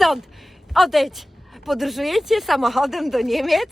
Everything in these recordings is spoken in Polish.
stąd! Odejdź! Podróżujecie samochodem do Niemiec?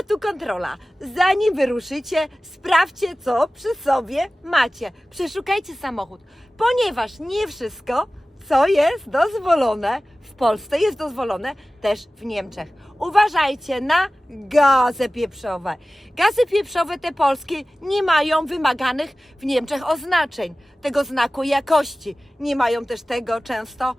A tu kontrola. Zanim wyruszycie, sprawdźcie, co przy sobie macie. Przeszukajcie samochód, ponieważ nie wszystko, co jest dozwolone w Polsce, jest dozwolone też w Niemczech. Uważajcie na gazy pieprzowe. Gazy pieprzowe te polskie nie mają wymaganych w Niemczech oznaczeń, tego znaku jakości. Nie mają też tego często,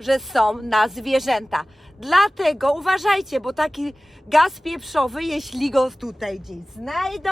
że są na zwierzęta. Dlatego uważajcie, bo taki gaz pieprzowy, jeśli go tutaj gdzieś znajdą,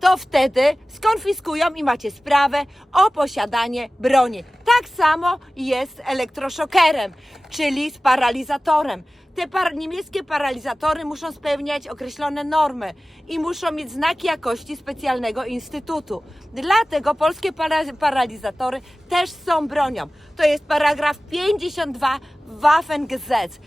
to wtedy skonfiskują i macie sprawę o posiadanie broni. Tak samo jest elektroszokerem, czyli z paralizatorem. Te par niemieckie paralizatory muszą spełniać określone normy i muszą mieć znaki jakości specjalnego instytutu. Dlatego polskie para paralizatory też są bronią. To jest paragraf 52 Waffengesetz,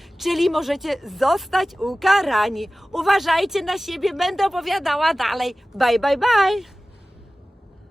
czyli możecie zostać ukarani. Uważajcie na siebie, będę opowiadała dalej. Bye, bye, bye!